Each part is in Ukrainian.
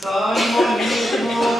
Simon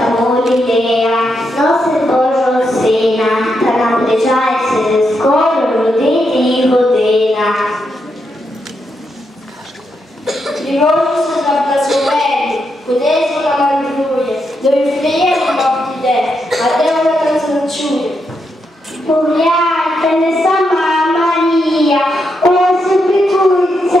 Погляньте, не сама Марія, ось опікується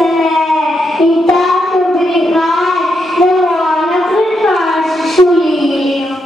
і так оберігає, ворона прикрашу лію.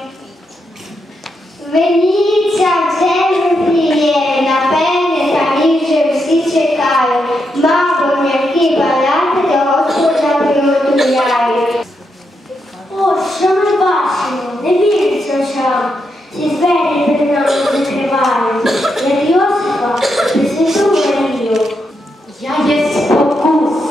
Веніться вже Віфлеєм, напевне, самі вже всі чекають,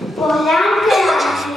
Погляньте,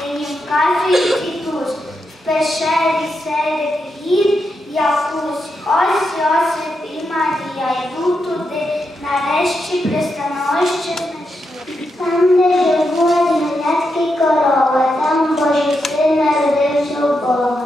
нині вказує Ісус, в пещері серед гір якусь. Ось Йосип і Марія йдуть туди, нарешті пристановище знайшли. Там, де живуть галятки корова, там Божий син народився у Бога.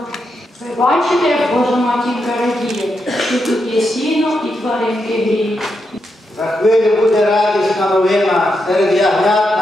Ви бачите, як Божа матінка радіє, що тут є сіно і тваринки гріють. За хвилю буде радісна новина, серед ягнят.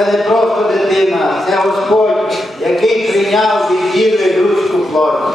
Це не просто дитина, це Господь, який прийняв від діви людську плоть.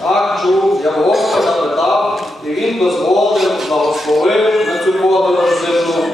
Так чув, я Господа запитав, і він дозволив, благословив на цю подорож земну.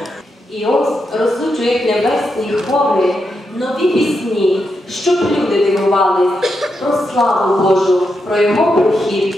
І ось розсуджують небесні хори, нові пісні, щоб люди дивувались про славу Божу, про його прихід.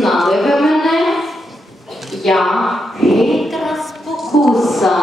Знали ви мене? Я хитра спокуса.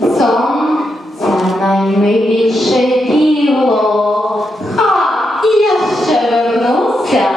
Сон це наймиліше діло. Ха, і я ще вернуся.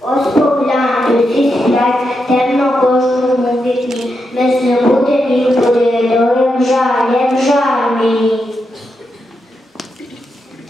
Ось погляньте, всі сплять, темно кожному вікні. Ми з ним буде відбуде, то як жаль, як жаль мені.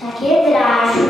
Таке враження.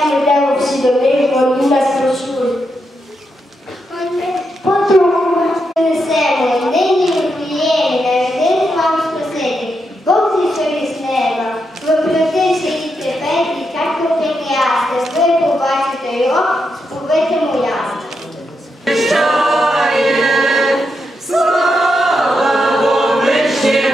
Père, nous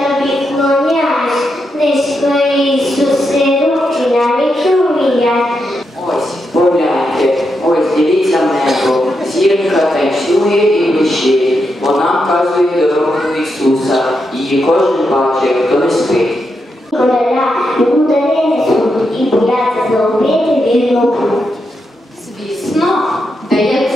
terapia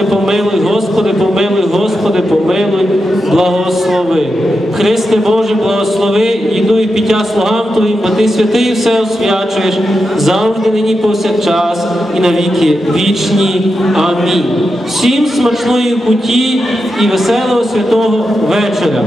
Господи, помилуй, Господи, помилуй, Господи, помилуй, благослови. Христе Боже, благослови, їду і піття слугам Твоїм, бо Ти святий все освячуєш завжди, нині повсякчас і навіки вічні. Амінь. Всім смачної куті і веселого святого вечора.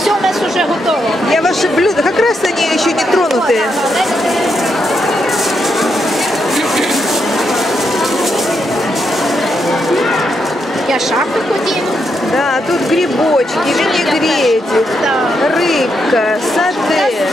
Все у нас уже готово. Я ваши блюда, как раз они еще не тронутые. Я шапку ходим. Да, тут грибочки, винегретик, да. рыбка, саде.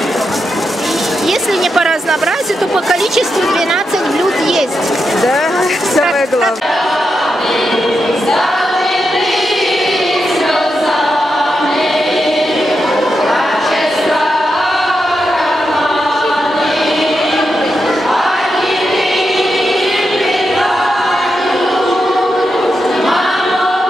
Если не по разнообразию, то по количеству 12 блюд есть. Да, самое главное.